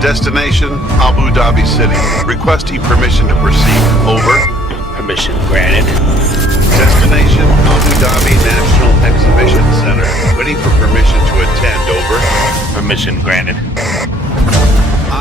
Destination Abu Dhabi City. Requesting permission to proceed. Over. Permission granted. Destination Abu Dhabi National Exhibition Center. Waiting for permission to attend. Over. Permission granted.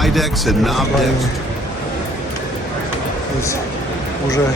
IDEX and NOVDEX. Ось уже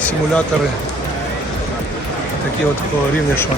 симулятори такі от такого рівня, що е,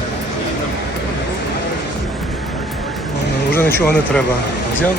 вже нічого не треба. Взяв.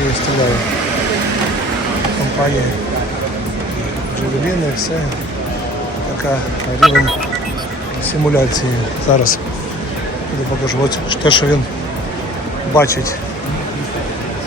і виставляю. Компанія Джевеліни, все. Така рівень симуляції. Зараз я покажу. Ось те, що він бачить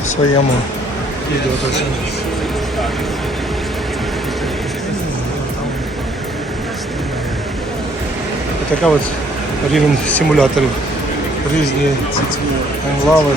в своєму відео. Тобто, Така от рівень симуляторів. Різні англави.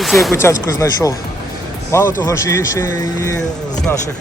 І цю яку цяцьку знайшов. Мало того, що є ще і з наших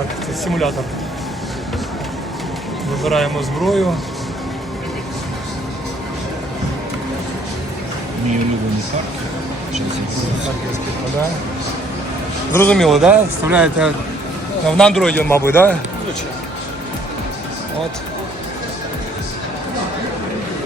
е, це симулятор. Вибираємо зброю. Мій улюблений парк. Так. Зрозуміло, так? Да? Вставляєте на- андроїді, мабуть, так? Да? От.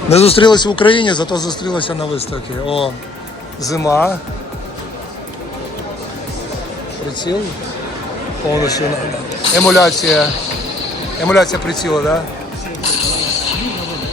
Не зустрілися в Україні, зато зустрілися на виставці. О, зима. Приціл. Повністю емуляція. Емуляція приціла? Да?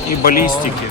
І балістики.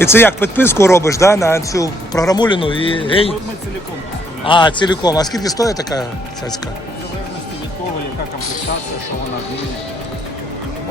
І це як підписку робиш да, на цю програмуліну і гей. Ми цілком А, цілком. А скільки стоїть така цяцька? в залежності від того, яка комплектація, що вона.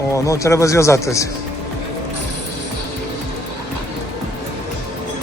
О, ну треба зв'язатись.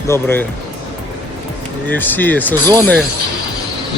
Добре. І всі сезони,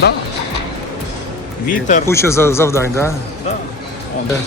Да. Вітер. куча за- завдань, да? Да. Е.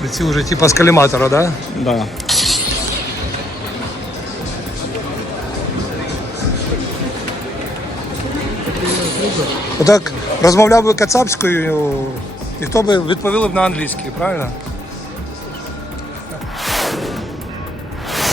Приціл вже типа з каліматора, да? Да. Отак розмовляв би кацапською, і хто би відповіли б на англійській, правильно?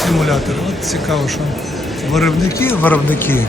Симулятор. От цікаво, що виробники, виробники.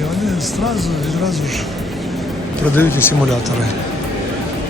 І вони зразу, відразу ж продають і симулятори.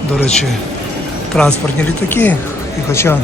До речі, транспортні літаки. І хоча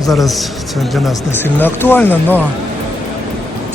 зараз це для нас не сильно актуально, але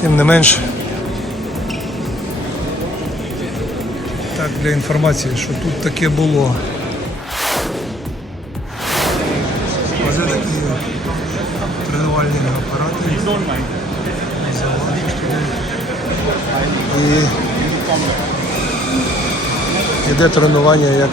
тим не менш Так, для інформації, що тут таке було. Ось такі тренувальні апарати. І іде тренування як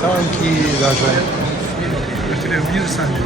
танки, навіть універсальні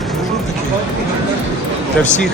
для всіх.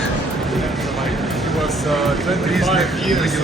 Різних видів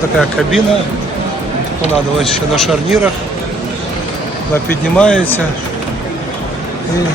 така кабіна, до речі, на шарнірах, вона піднімається. І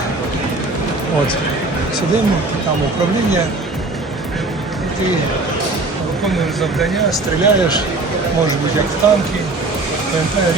от сидимо, там управління, і ти виконуєш завдання, стріляєш, може бути як в танки,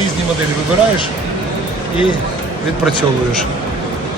різні моделі вибираєш і відпрацьовуєш.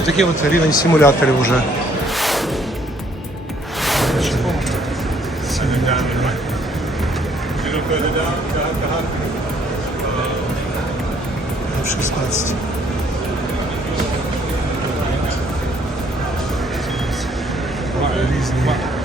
Такий от рівень симуляторів вже. F-16.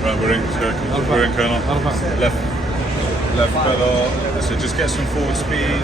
Right, we're in, Turkey. we're in Colonel. Left, left pedal. So just get some forward speed.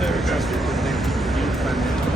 There we go.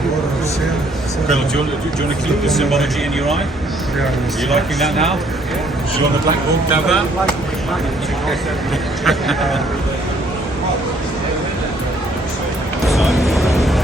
Colonel, do you, do you want to keep the symbology in your eye? Are you liking that now? Do you want the black hawk down there? so,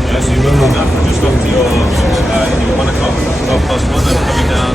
yes, you will on that just off to your, uh, your one o'clock, half past one, and coming down,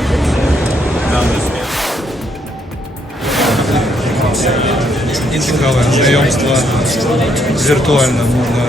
down this hill. Інтеграція цікаве знайомство віртуально можна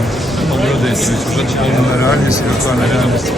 обродити. Тобто вже доповнена реальність, віртуальна реальність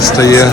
стає.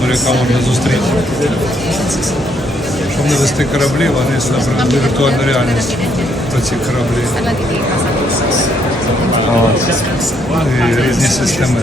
Моряка можна зустріти. Щоб не вести кораблі, вони сюди віртуальну реальність про ці кораблі. От. І різні системи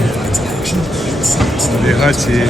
навігації,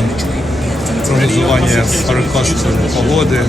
прогнозування форекасту погоди,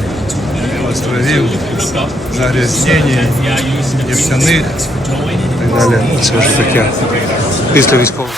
островів, загрязнень, нефтяних і так далі. Це вже таке після військового.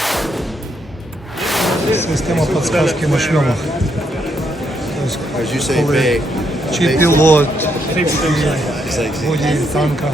Система підсказки на шльомах. Тобто, коли чи пілот, чи водій танка.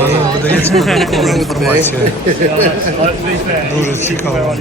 Але видається додаткова інформація. Дуже цікаво.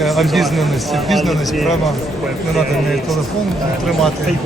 Е, Обізнаність, обізнаність прямо не треба ні телефон тримати.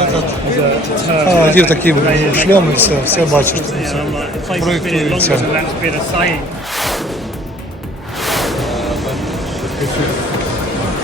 этот. А, є такі шльоми, все, все бачиш. Проєктується.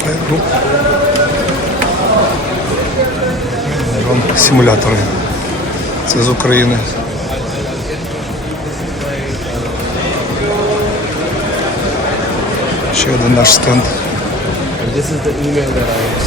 Е, ну. Симулятори. Це з України. Ще один наш стенд.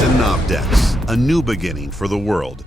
Synopdex, a new beginning for the world.